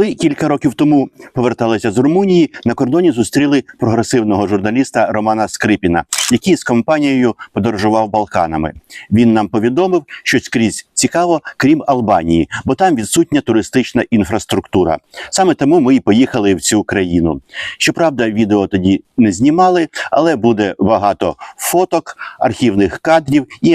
Коли кілька років тому поверталися з Румунії, на кордоні зустріли прогресивного журналіста Романа Скрипіна, який з компанією подорожував Балканами. Він нам повідомив, що скрізь цікаво, крім Албанії, бо там відсутня туристична інфраструктура. Саме тому ми і поїхали в цю країну. Щоправда, відео тоді не знімали, але буде багато фоток, архівних кадрів і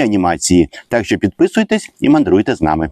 анімації. Так що підписуйтесь і мандруйте з нами.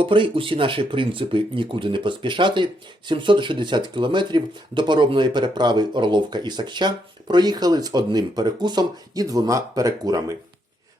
Попри усі наші принципи нікуди не поспішати, 760 кілометрів до паромної переправи Орловка і Сакча проїхали з одним перекусом і двома перекурами.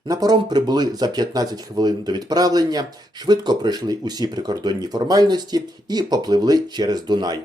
На паром прибули за 15 хвилин до відправлення, швидко пройшли усі прикордонні формальності і попливли через Дунай.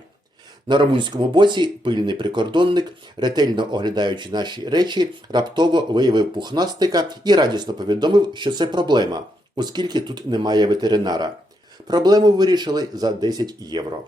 На румунському боці пильний прикордонник, ретельно оглядаючи наші речі, раптово виявив пухнастика і радісно повідомив, що це проблема, оскільки тут немає ветеринара. Проблему вирішили за 10 євро.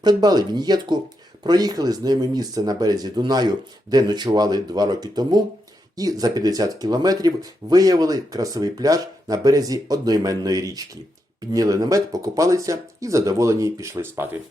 Придбали віньєтку, проїхали з ними місце на березі Дунаю, де ночували два роки тому, і за 50 кілометрів виявили красивий пляж на березі одноіменної річки. Підняли намет, покупалися і задоволені пішли спати.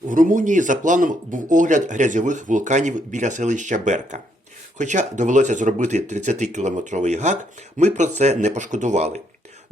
В Румунії за планом був огляд грязьових вулканів біля селища Берка. Хоча довелося зробити 30-кілометровий гак, ми про це не пошкодували.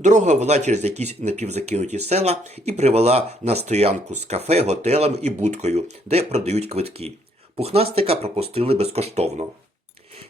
Дорога вела через якісь напівзакинуті села і привела на стоянку з кафе, готелем і будкою, де продають квитки. Пухнастика пропустили безкоштовно.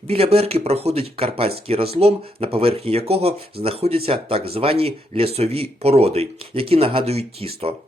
Біля Берки проходить карпатський розлом, на поверхні якого знаходяться так звані лісові породи, які нагадують тісто.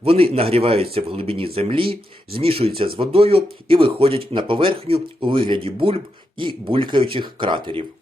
Вони нагріваються в глибині землі, змішуються з водою і виходять на поверхню у вигляді бульб і булькаючих кратерів.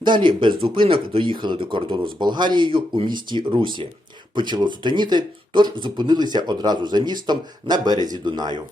Далі без зупинок доїхали до кордону з Болгарією у місті Русі. Почало сутеніти, тож зупинилися одразу за містом на березі Дунаю.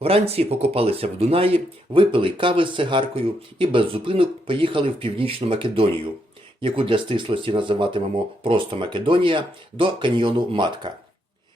Вранці покопалися в Дунаї, випили кави з цигаркою і без зупинок поїхали в Північну Македонію, яку для стислості називатимемо просто Македонія, до каньйону Матка.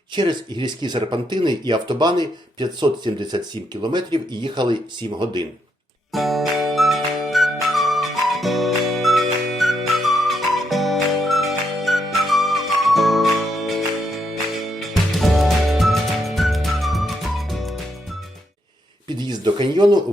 Через гірські серпантини і автобани 577 кілометрів і їхали 7 годин.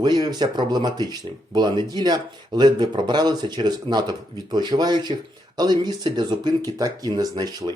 Виявився проблематичним. Була неділя, ледве пробралися через натовп відпочиваючих, але місце для зупинки так і не знайшли.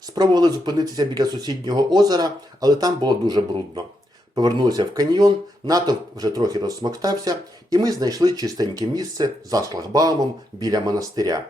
Спробували зупинитися біля сусіднього озера, але там було дуже брудно. Повернулися в каньйон, натовп вже трохи розсмоктався, і ми знайшли чистеньке місце за шлагбаумом біля монастиря.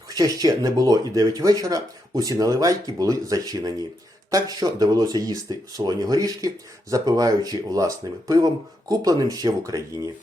Хоча ще не було і 9 вечора, усі наливайки були зачинені. Так що довелося їсти солоні горішки, запиваючи власним пивом, купленим ще в Україні.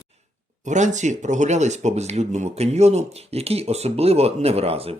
Вранці прогулялись по безлюдному каньйону, який особливо не вразив.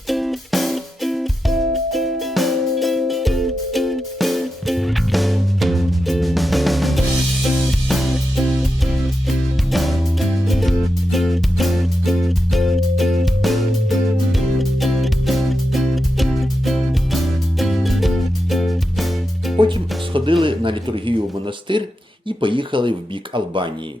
Албанії.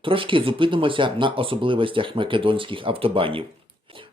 Трошки зупинимося на особливостях македонських автобанів.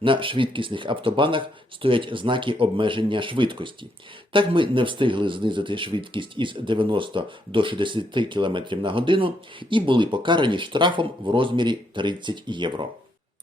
На швидкісних автобанах стоять знаки обмеження швидкості. Так ми не встигли знизити швидкість із 90 до 60 км на годину і були покарані штрафом в розмірі 30 євро.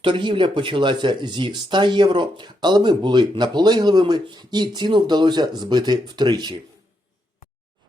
Торгівля почалася зі 100 євро, але ми були наполегливими і ціну вдалося збити втричі.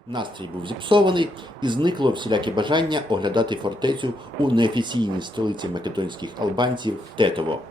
Настрій був зіпсований і зникло всіляке бажання оглядати фортецю у неофіційній столиці македонських албанців Тетово.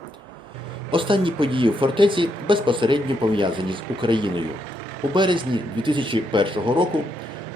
Останні події в фортеці безпосередньо пов'язані з Україною. У березні 2001 року,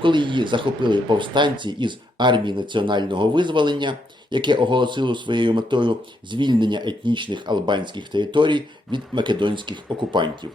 коли її захопили повстанці із армії національного визволення, яке оголосило своєю метою звільнення етнічних албанських територій від македонських окупантів.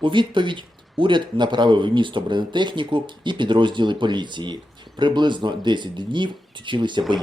У відповідь уряд направив в місто бронетехніку і підрозділи поліції. Приблизно 10 днів точилися бої.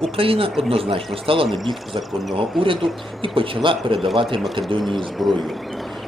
Україна однозначно стала на бік законного уряду і почала передавати Македонії зброю.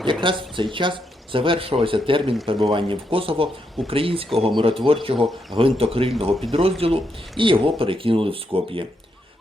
Якраз в цей час завершувався термін перебування в Косово українського миротворчого гвинтокрильного підрозділу і його перекинули в Скоп'є.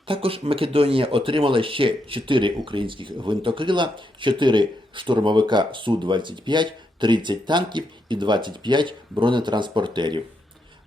Також Македонія отримала ще 4 українських гвинтокрила, 4 штурмовика Су-25, 30 танків і 25 бронетранспортерів.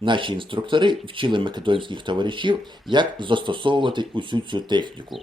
Наші інструктори вчили македонських товаришів, як застосовувати усю цю техніку.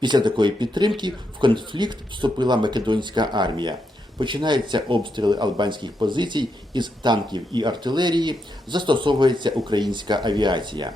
Після такої підтримки в конфлікт вступила македонська армія. Починаються обстріли албанських позицій із танків і артилерії, застосовується українська авіація.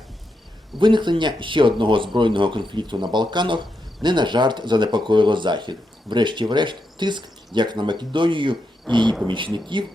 Виникнення ще одного збройного конфлікту на Балканах не на жарт занепокоїло Захід. Врешті-врешт, тиск як на Македонію і її помічників,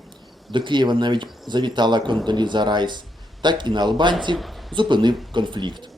до Києва навіть завітала Кондоліза Райс, так і на албанців зупинив конфлікт.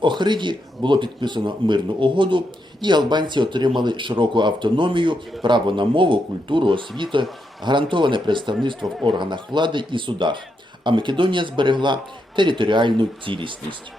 В Охриді було підписано мирну угоду, і албанці отримали широку автономію, право на мову, культуру, освіту, гарантоване представництво в органах влади і судах. А Македонія зберегла територіальну цілісність.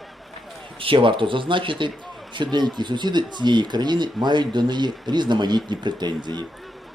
Ще варто зазначити, що деякі сусіди цієї країни мають до неї різноманітні претензії.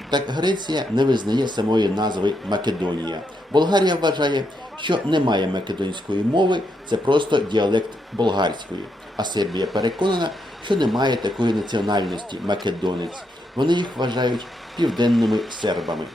Так Греція не визнає самої назви Македонія. Болгарія вважає, що немає македонської мови, це просто діалект болгарської. А Сербія переконана, що немає такої національності македонець. Вони їх вважають південними сербами.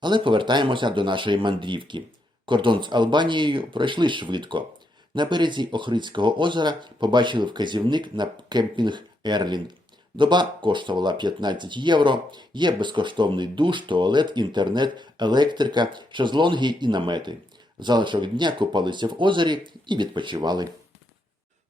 Але повертаємося до нашої мандрівки. Кордон з Албанією пройшли швидко. На березі Охридського озера побачили вказівник на кемпінг Ерлін. Доба коштувала 15 євро, є безкоштовний душ, туалет, інтернет, електрика, шезлонги і намети. Залишок дня купалися в озері і відпочивали.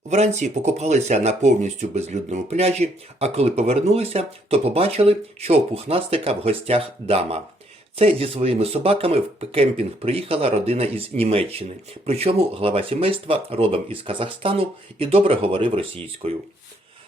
Вранці покопалися на повністю безлюдному пляжі, а коли повернулися, то побачили, що у пухнастика в гостях дама. Це зі своїми собаками в кемпінг приїхала родина із Німеччини, причому глава сімейства родом із Казахстану і добре говорив російською.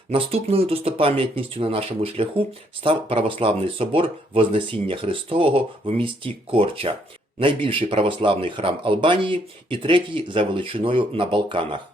Наступною достопам'ятністю на нашому шляху став православний собор Вознесіння Христового в місті Корча, найбільший православний храм Албанії і третій за величиною на Балканах.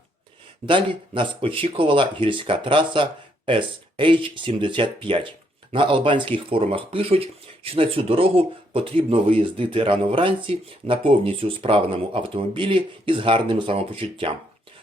Далі нас очікувала гірська траса SH-75. На албанських форумах пишуть, що на цю дорогу потрібно виїздити рано вранці на повністю справному автомобілі із гарним самопочуттям.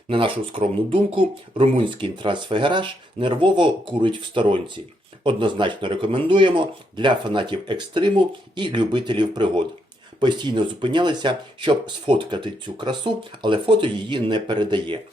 На нашу скромну думку, румунський трансфегераж нервово курить в сторонці. Однозначно рекомендуємо для фанатів екстриму і любителів пригод. Постійно зупинялися, щоб сфоткати цю красу, але фото її не передає.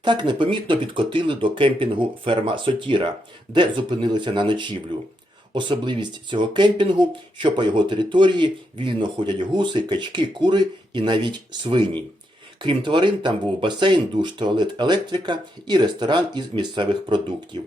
Так непомітно підкотили до кемпінгу ферма Сотіра, де зупинилися на ночівлю. Особливість цього кемпінгу, що по його території вільно ходять гуси, качки, кури і навіть свині. Крім тварин, там був басейн, душ, туалет, електрика і ресторан із місцевих продуктів.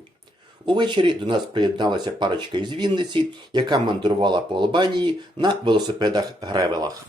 Увечері до нас приєдналася парочка із Вінниці, яка мандрувала по Албанії на велосипедах-гревелах.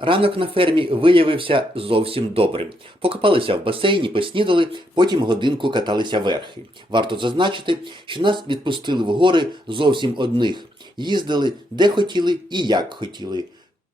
Ранок на фермі виявився зовсім добрим. Покопалися в басейні, поснідали, потім годинку каталися верхи. Варто зазначити, що нас відпустили в гори зовсім одних. Їздили де хотіли і як хотіли.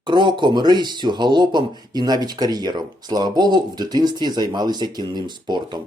Кроком, риссю, галопом і навіть кар'єром. Слава Богу, в дитинстві займалися кінним спортом.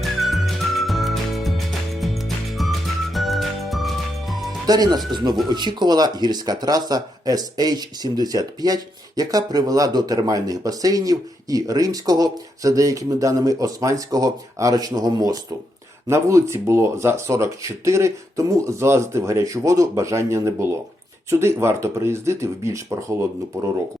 Далі нас знову очікувала гірська траса SH-75, яка привела до термальних басейнів і римського, за деякими даними османського арочного мосту. На вулиці було за 44, тому залазити в гарячу воду бажання не було. Сюди варто приїздити в більш прохолодну пору року.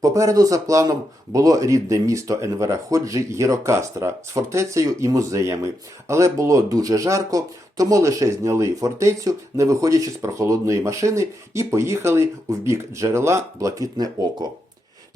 Попереду за планом було рідне місто Енвера Ходжі Гірокастра з фортецею і музеями, але було дуже жарко, тому лише зняли фортецю, не виходячи з прохолодної машини, і поїхали в бік джерела Блакитне Око.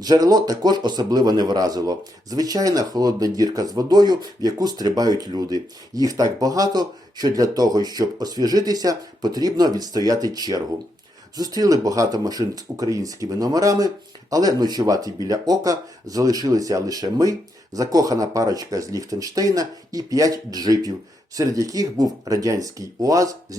Джерело також особливо не вразило. Звичайна холодна дірка з водою, в яку стрибають люди. Їх так багато, що для того, щоб освіжитися, потрібно відстояти чергу. Зустріли багато машин з українськими номерами, але ночувати біля ока залишилися лише ми, закохана парочка з Ліхтенштейна і п'ять джипів, серед яких був радянський УАЗ з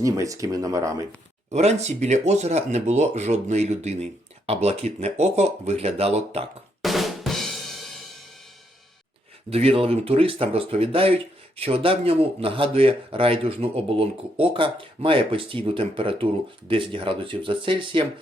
німецькими номерами. Вранці біля озера не було жодної людини, а блакитне око виглядало так. Довірливим туристам розповідають, що вода в ньому нагадує райдужну оболонку ока, має постійну температуру 10 градусів за Цельсієм.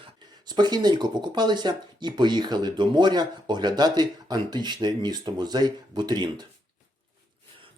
Спокійненько покупалися і поїхали до моря оглядати античне місто-музей Бутрінт.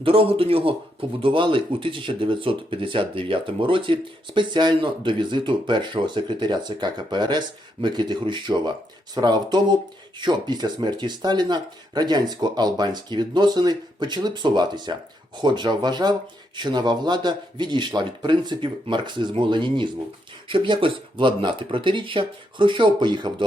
Дорогу до нього побудували у 1959 році спеціально до візиту першого секретаря ЦК КПРС Микити Хрущова. Справа в тому, що після смерті Сталіна радянсько-албанські відносини почали псуватися. Ходжа вважав, що нова влада відійшла від принципів марксизму-ленінізму. Щоб якось владнати протиріччя, Хрущов поїхав до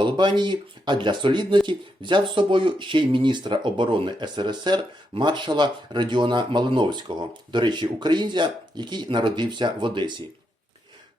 Албанії, а для солідності взяв з собою ще й міністра оборони СРСР маршала Радіона Малиновського, до речі, українця, який народився в Одесі.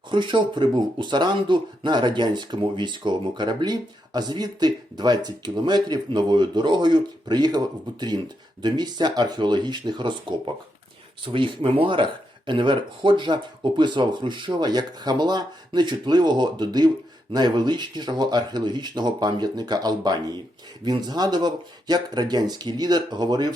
Хрущов прибув у Саранду на радянському військовому кораблі, а звідти 20 кілометрів новою дорогою приїхав в Бутрінт до місця археологічних розкопок. В своїх мемуарах Енвер Ходжа описував Хрущова як хамла нечутливого до див найвеличнішого археологічного пам'ятника Албанії. Він згадував, як радянський лідер говорив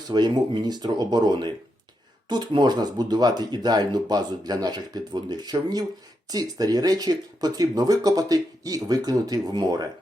своєму міністру оборони. Тут можна збудувати ідеальну базу для наших підводних човнів. Ці старі речі потрібно викопати і викинути в море.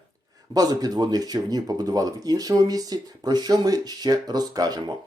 Базу підводних човнів побудували в іншому місці, про що ми ще розкажемо.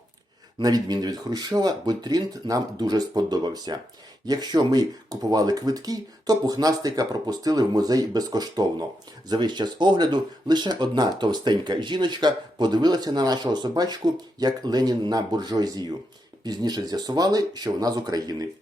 На відміну від Хрущова, Бутрінт нам дуже сподобався. Якщо ми купували квитки, то пухнастика пропустили в музей безкоштовно. За весь час огляду лише одна товстенька жіночка подивилася на нашого собачку, як Ленін на буржуазію. Пізніше з'ясували, що вона з України.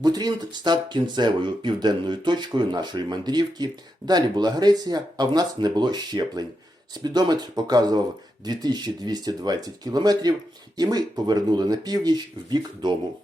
Бутрінт став кінцевою південною точкою нашої мандрівки. Далі була Греція, а в нас не було щеплень. Спідометр показував 2220 кілометрів, і ми повернули на північ в бік дому.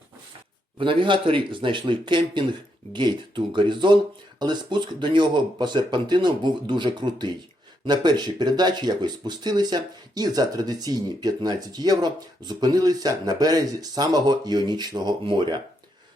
В навігаторі знайшли кемпінг Gate to Горизон, але спуск до нього по серпантину був дуже крутий. На першій передачі якось спустилися і за традиційні 15 євро зупинилися на березі самого Іонічного моря.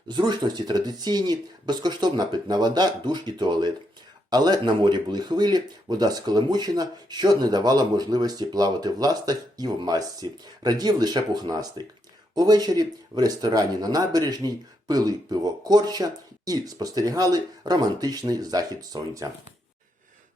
Зручності традиційні, безкоштовна питна вода, душ і туалет. Але на морі були хвилі, вода скалемучена, що не давала можливості плавати в ластах і в масці. Радів лише пухнастик. Увечері в ресторані на набережній пили пиво корча і спостерігали романтичний захід сонця.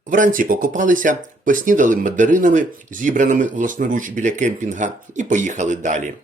Вранці покопалися, поснідали мандаринами, зібраними власноруч біля кемпінга, і поїхали далі.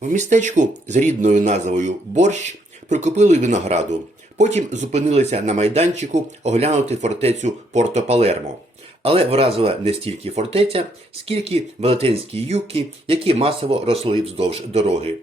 В містечку з рідною назвою Борщ прикупили винограду. Потім зупинилися на майданчику оглянути фортецю Порто Палермо. Але вразила не стільки фортеця, скільки велетенські юки, які масово росли вздовж дороги.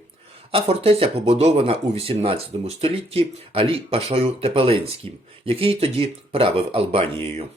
А фортеця побудована у 18 столітті Алі Пашою Тепеленським, який тоді правив Албанією.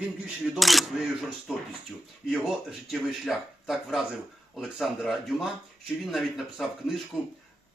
Він більше відомий своєю жорстокістю, і його життєвий шлях так вразив Олександра Дюма, що він навіть написав книжку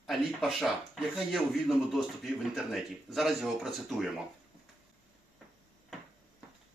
Алі Паша, яка є у вільному доступі в інтернеті. Зараз його процитуємо.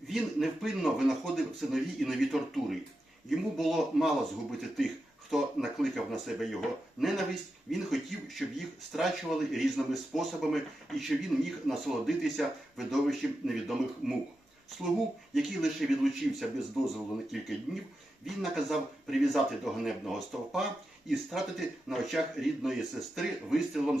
Він невпинно винаходив все нові і нові тортури. Йому було мало згубити тих, хто накликав на себе його ненависть. Він хотів, щоб їх страчували різними способами і щоб він міг насолодитися видовищем невідомих мук. Слугу, який лише відлучився без дозволу на кілька днів, він наказав прив'язати до ганебного стовпа і стратити на очах рідної сестри вистрілом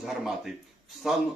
з гармати,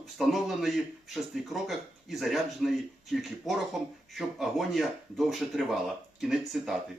встановленої в шести кроках і зарядженої тільки порохом, щоб агонія довше тривала. Кінець цитати.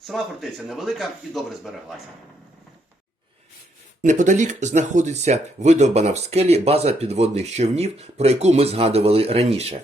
Сама фортеця невелика і добре збереглася. Неподалік знаходиться видовбана в скелі база підводних човнів, про яку ми згадували раніше.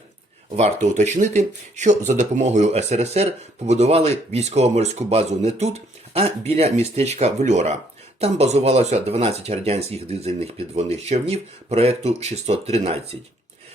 Варто уточнити, що за допомогою СРСР побудували військово-морську базу не тут, а біля містечка Вльора. Там базувалося 12 радянських дизельних підводних човнів проекту 613.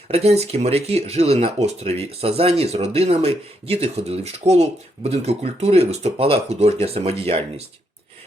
Радянські моряки жили на острові Сазані з родинами, діти ходили в школу, в будинку культури виступала художня самодіяльність.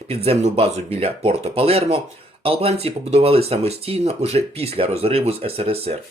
Підземну базу біля Порто Палермо албанці побудували самостійно уже після розриву з СРСР.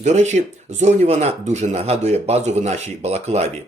До речі, зовні вона дуже нагадує базу в нашій Балаклаві.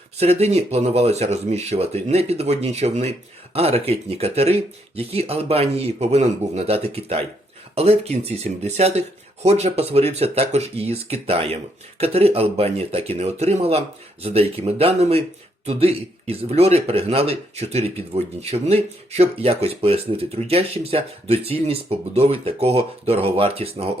Всередині планувалося розміщувати не підводні човни, а ракетні катери, які Албанії повинен був надати Китай. Але в кінці 70-х Ходжа посварився також і з Китаєм. Катери Албанія так і не отримала. За деякими даними, туди із Вльори перегнали чотири підводні човни, щоб якось пояснити трудящимся доцільність побудови такого дороговартісного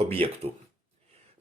об'єкту.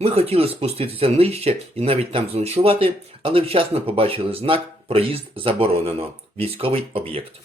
Ми хотіли спуститися нижче і навіть там заночувати, але вчасно побачили знак Проїзд заборонено. Військовий об'єкт.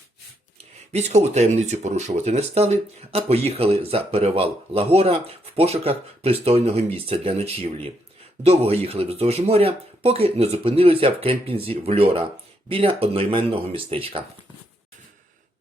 Військову таємницю порушувати не стали, а поїхали за перевал Лагора в пошуках пристойного місця для ночівлі. Довго їхали вздовж моря, поки не зупинилися в кемпінзі Вльора біля одноіменного містечка.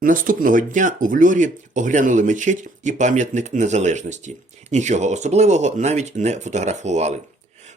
Наступного дня у Вльорі оглянули мечеть і пам'ятник незалежності. Нічого особливого навіть не фотографували.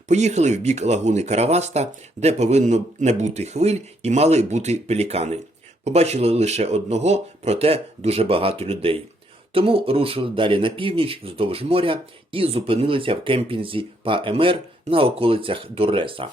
Поїхали в бік лагуни Караваста, де повинно не бути хвиль і мали бути пелікани. Побачили лише одного, проте дуже багато людей. Тому рушили далі на північ вздовж моря і зупинилися в кемпінзі ПАМР на околицях Дуреса.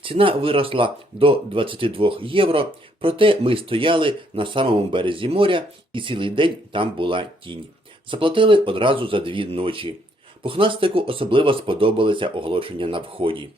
Ціна виросла до 22 євро, проте ми стояли на самому березі моря і цілий день там була тінь. Заплатили одразу за дві ночі. Пухнастику особливо сподобалося оголошення на вході.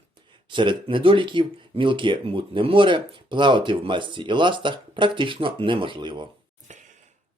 Серед недоліків мілке мутне море, плавати в масці і ластах практично неможливо.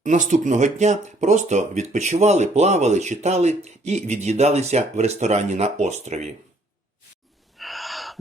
Наступного дня просто відпочивали, плавали, читали і від'їдалися в ресторані на острові.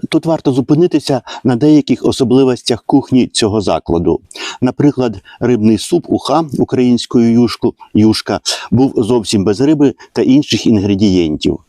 Тут варто зупинитися на деяких особливостях кухні цього закладу. Наприклад, рибний суп уха українською юшку, юшка був зовсім без риби та інших інгредієнтів.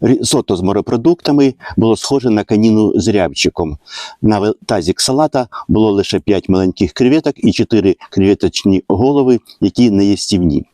Різото з морепродуктами було схоже на каніну з рябчиком. На тазік салата було лише 5 маленьких креветок і 4 креветочні голови, які не їстівні.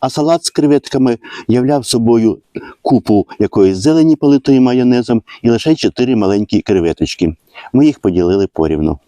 А салат з креветками являв собою купу якоїсь зелені, политої майонезом, і лише 4 маленькі креветочки. Ми їх поділили порівну.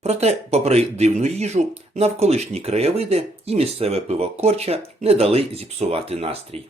Проте, попри дивну їжу, навколишні краєвиди і місцеве пиво корча не дали зіпсувати настрій.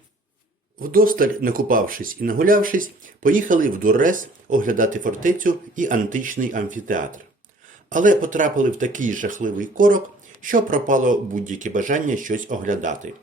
Вдосталь, накупавшись і нагулявшись, поїхали в Дуррес оглядати фортецю і античний амфітеатр. Але потрапили в такий жахливий корок, що пропало будь-яке бажання щось оглядати.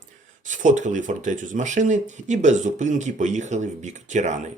Сфоткали фортецю з машини і без зупинки поїхали в бік Тірани.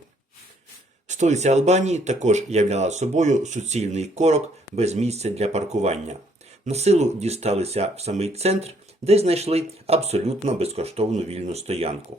Столиця Албанії також являла собою суцільний корок без місця для паркування. На силу дісталися в самий центр, де знайшли абсолютно безкоштовну вільну стоянку.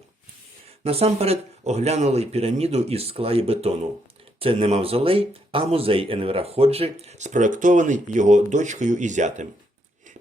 Насамперед оглянули піраміду із скла і бетону. Це не мавзолей, а музей Енвера Ходжі, спроєктований його дочкою і зятем.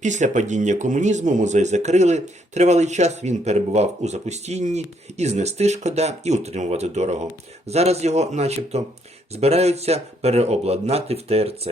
Після падіння комунізму музей закрили, тривалий час він перебував у запустінні, і знести шкода, і утримувати дорого. Зараз його, начебто, збираються переобладнати в ТРЦ.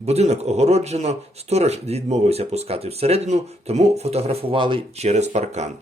Будинок огороджено, сторож відмовився пускати всередину, тому фотографували через паркан.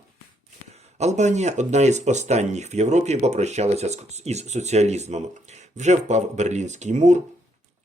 Албанія одна із останніх в Європі попрощалася із соціалізмом. Вже впав Берлінський мур.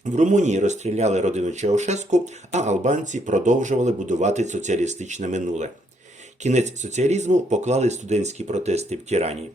В Румунії розстріляли родину Чаушеску, а албанці продовжували будувати соціалістичне минуле. Кінець соціалізму поклали студентські протести в Тірані.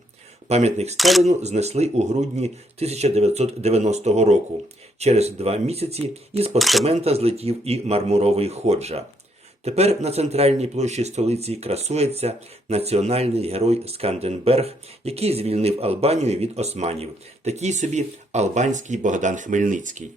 Пам'ятник Сталіну знесли у грудні 1990 року. Через два місяці із постамента злетів і мармуровий ходжа. Тепер на центральній площі столиці красується національний герой Сканденберг, який звільнив Албанію від османів, такий собі албанський Богдан Хмельницький.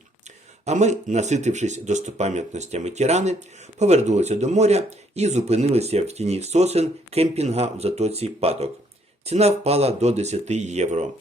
А ми, наситившись достопам'ятностями Тірани, повернулися до моря і зупинилися в тіні сосен кемпінга в затоці Паток. Ціна впала до 10 євро.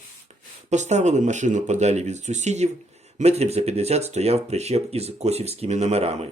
Поставили машину подалі від сусідів, метрів за 50 стояв причеп із косівськими номерами.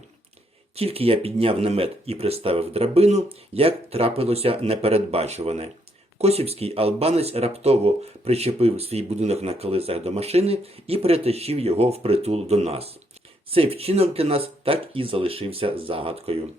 Тільки я підняв намет і приставив драбину, як трапилося непередбачуване. Косівський албанець раптово причепив свій будинок на колесах до машини і перетащив його впритул до нас. Цей вчинок для нас так і залишився загадкою.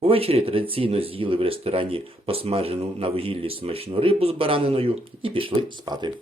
Увечері традиційно з'їли в ресторані посмажену на вугіллі смачну рибу з бараниною і пішли спати.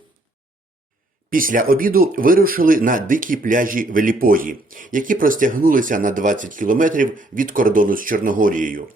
Після обіду вирушили на дикі пляжі Веліпої, які простягнулися на 20 кілометрів від кордону з Чорногорією.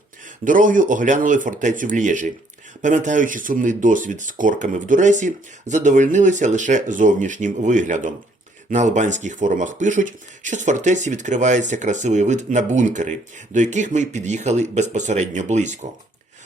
Дорогою оглянули фортецю в Лєжі. Пам'ятаючи сумний досвід з корками в Дуресі, задовольнилися лише зовнішнім виглядом. На албанських форумах пишуть, що з фортеці відкривається красивий вид на бункери, до яких ми під'їхали безпосередньо близько.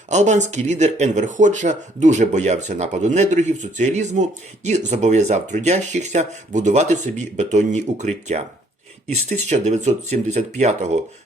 Албанський лідер Енвер Ходжа дуже боявся нападу недругів соціалізму і зобов'язав трудящихся будувати собі бетонні укриття. Із 1975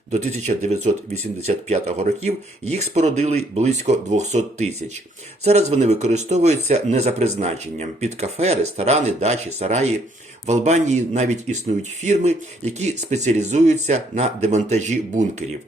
до 1985 років їх спорудили близько 200 тисяч. Зараз вони використовуються не за призначенням під кафе, ресторани, дачі, сараї. В Албанії навіть існують фірми, які спеціалізуються на демонтажі бункерів.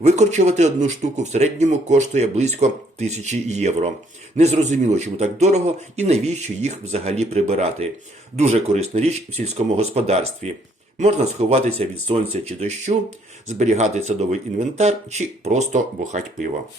Викорчувати одну штуку в середньому коштує близько тисячі євро. Незрозуміло, чому так дорого і навіщо їх взагалі прибирати. Дуже корисна річ в сільському господарстві. Можна сховатися від сонця чи дощу, зберігати садовий інвентар чи просто бухать пиво.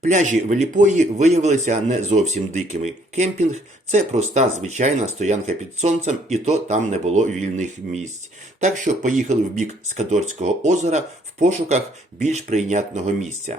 Пляжі Веліпої виявилися не зовсім дикими. Кемпінг це проста звичайна стоянка під сонцем, і то там не було вільних місць. Так що поїхали в бік Скадорського озера в пошуках більш прийнятного місця.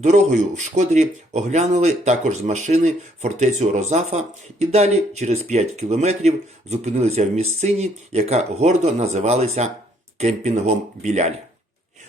Дорогою в Шкодрі оглянули також з машини фортецю Розафа і далі, через 5 кілометрів, зупинилися в місцині, яка гордо називалася кемпінгом Біляль.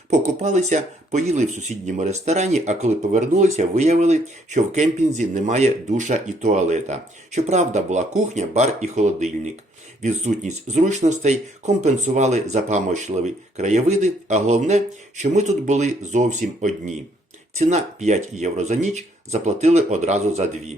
Покупалися, поїли в сусідньому ресторані, а коли повернулися, виявили, що в кемпінзі немає душа і туалета. Щоправда, була кухня, бар і холодильник. Відсутність зручностей компенсували запамочливі краєвиди, а головне, що ми тут були зовсім одні. Ціна 5 євро за ніч заплатили одразу за дві.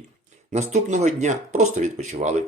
Наступного дня просто відпочивали.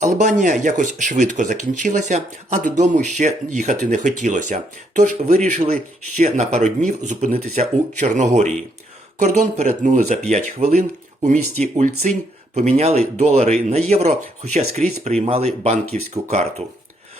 Албанія якось швидко закінчилася, а додому ще їхати не хотілося. Тож вирішили ще на пару днів зупинитися у Чорногорії. Кордон перетнули за 5 хвилин. У місті Ульцинь поміняли долари на євро, хоча скрізь приймали банківську карту.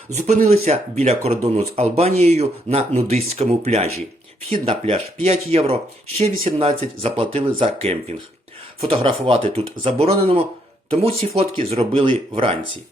Зупинилися біля кордону з Албанією на нудистському пляжі. Вхід на пляж 5 євро, ще 18 заплатили за кемпінг. Фотографувати тут заборонено, тому ці фотки зробили вранці.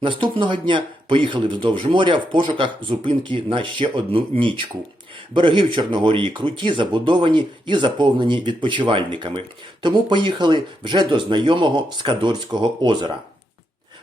Наступного дня поїхали вздовж моря в пошуках зупинки на ще одну нічку. Береги в Чорногорії круті, забудовані і заповнені відпочивальниками. Тому поїхали вже до знайомого Скадорського озера.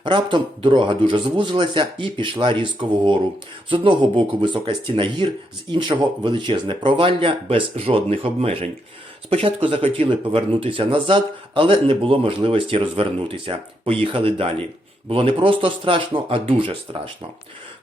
Раптом дорога дуже звузилася і пішла різко вгору. З одного боку висока стіна гір, з іншого величезне провалля без жодних обмежень. Спочатку захотіли повернутися назад, але не було можливості розвернутися. Поїхали далі. Було не просто страшно, а дуже страшно.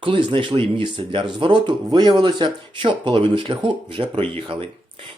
Коли знайшли місце для розвороту, виявилося, що половину шляху вже проїхали.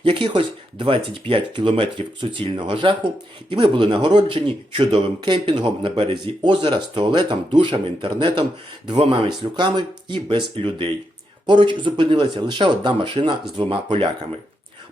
Якихось 25 кілометрів суцільного жаху, і ми були нагороджені чудовим кемпінгом на березі озера з туалетом, душем, інтернетом, двома міслюками і без людей. Поруч зупинилася лише одна машина з двома поляками.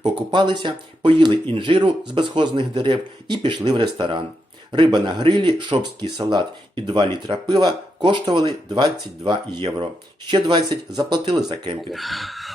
Покупалися, поїли інжиру з безхозних дерев і пішли в ресторан. Риба на грилі, шопський салат і 2 літра пива коштували 22 євро. Ще 20 заплатили за кемпінг.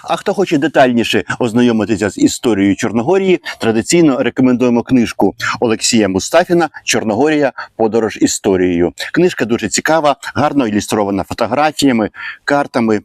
А хто хоче детальніше ознайомитися з історією Чорногорії, традиційно рекомендуємо книжку Олексія Мустафіна Чорногорія. Подорож історією. Книжка дуже цікава, гарно ілюстрована фотографіями, картами.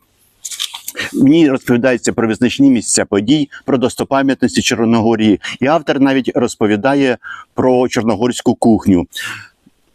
Ній розповідається про визначні місця подій, про достопам'ятності Чорногорії, і автор навіть розповідає про чорногорську кухню.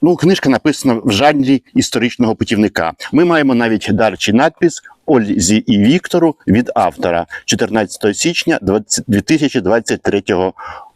Ну, книжка написана в жанрі історичного путівника. Ми маємо навіть дарчий надпис Ользі і Віктору від автора 14 січня 20 2023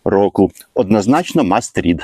року. Однозначно мастрід.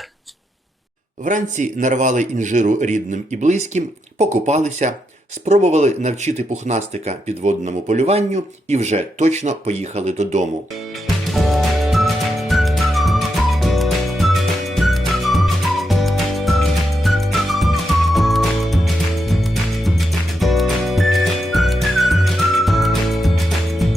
Вранці нарвали інжиру рідним і близьким, покупалися, спробували навчити пухнастика підводному полюванню і вже точно поїхали додому.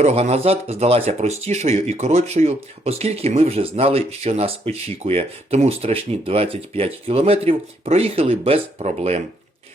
Дорога назад здалася простішою і коротшою, оскільки ми вже знали, що нас очікує, тому страшні 25 кілометрів проїхали без проблем.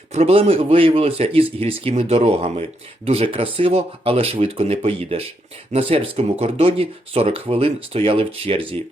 Проблеми виявилися із гірськими дорогами. Дуже красиво, але швидко не поїдеш. На сербському кордоні 40 хвилин стояли в черзі.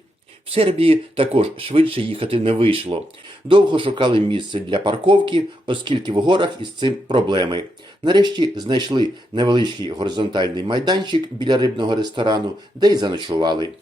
В Сербії також швидше їхати не вийшло. Довго шукали місце для парковки, оскільки в горах із цим проблеми. Нарешті знайшли невеличкий горизонтальний майданчик біля рибного ресторану, де й заночували.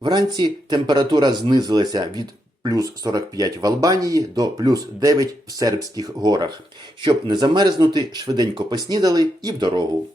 Вранці температура знизилася від плюс 45 в Албанії до плюс 9 в сербських горах. Щоб не замерзнути, швиденько поснідали і в дорогу.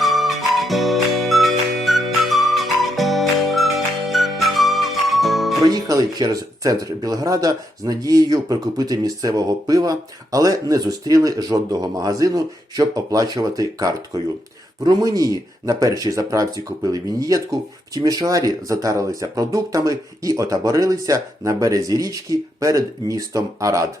Через центр Білграда з надією прикупити місцевого пива, але не зустріли жодного магазину, щоб оплачувати карткою. В Румунії на першій заправці купили віньєтку, в Тімішоарі затарилися продуктами і отаборилися на березі річки перед містом Арад.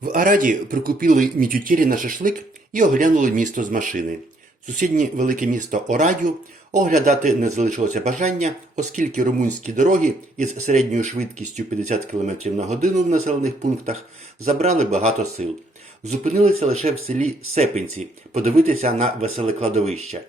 В Араді прикупили мітютєрі на шашлик і оглянули місто з машини. Сусіднє велике місто Орадю оглядати не залишилося бажання, оскільки румунські дороги із середньою швидкістю 50 км на годину в населених пунктах забрали багато сил. Зупинилися лише в селі Сепинці подивитися на веселе кладовище.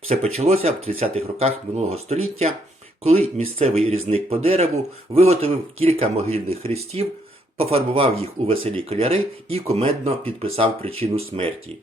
Все почалося в 30-х роках минулого століття, коли місцевий різник по дереву виготовив кілька могильних хрестів, пофарбував їх у веселі кольори і комедно підписав причину смерті.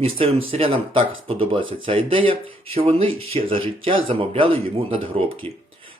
Місцевим селянам так сподобалася ця ідея, що вони ще за життя замовляли йому надгробки.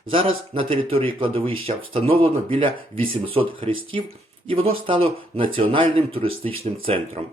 Зараз на території кладовища встановлено біля 800 хрестів, і воно стало національним туристичним центром.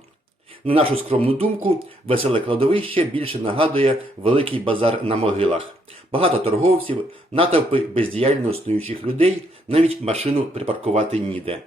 На нашу скромну думку, веселе кладовище більше нагадує великий базар на могилах. Багато торговців, натовпи бездіяльно існуючих людей, навіть машину припаркувати ніде.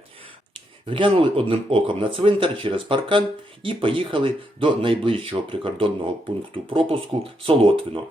Глянули одним оком на цвинтар через паркан і поїхали до найближчого прикордонного пункту пропуску Солотвино.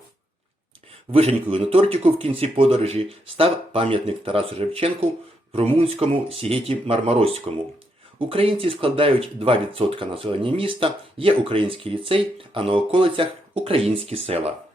Вишенькою на тортику в кінці подорожі став пам'ятник Тарасу Шевченку румунському Сієті Мармароському. Українці складають 2% населення міста, є український ліцей, а на околицях українські села.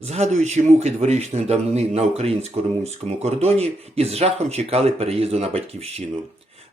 Згадуючи муки дворічної давнини на українсько-румунському кордоні, із жахом чекали переїзду на батьківщину.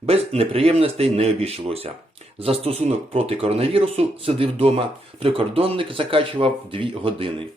Без неприємностей не обійшлося. Застосунок проти коронавірусу сидив вдома, прикордонник закачував дві години.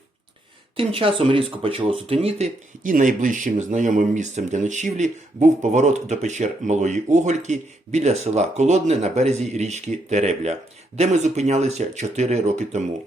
Тим часом різко почало сутеніти, і найближчим знайомим місцем для ночівлі був поворот до печер Малої Угольки біля села Колодне на березі річки Теребля, де ми зупинялися 4 роки тому.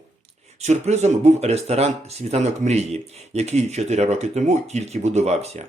Сюрпризом був ресторан Світанок мрії, який 4 роки тому тільки будувався.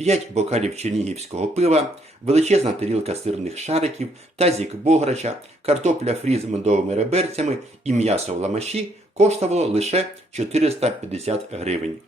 П'ять бокалів чернігівського пива, величезна тарілка сирних шариків, тазік бограча, картопля фрі з медовими реберцями і м'ясо в ламаші коштувало лише 450 гривень.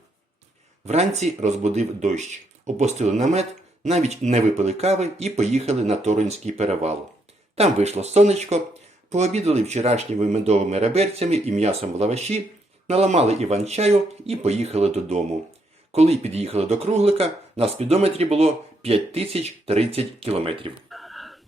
Вранці розбудив дощ, опустили намет, навіть не випили кави і поїхали на Торонський перевал. Там вийшло сонечко, пообідали вчорашніми медовими реберцями і м'ясом в лаваші, наламали іван-чаю і поїхали додому. Коли під'їхали до круглика, на спідометрі було 5030 кілометрів.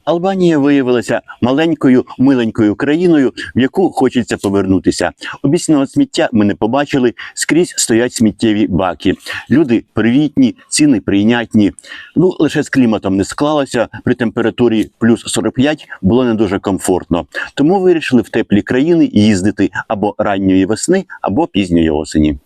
Албанія виявилася маленькою миленькою країною, в яку хочеться повернутися. Обіцяного сміття ми не побачили. Скрізь стоять сміттєві баки. Люди привітні, ціни прийнятні. Ну лише з кліматом не склалося. При температурі плюс 45 було не дуже комфортно. Тому вирішили в теплі країни їздити або ранньої весни, або пізньої осені.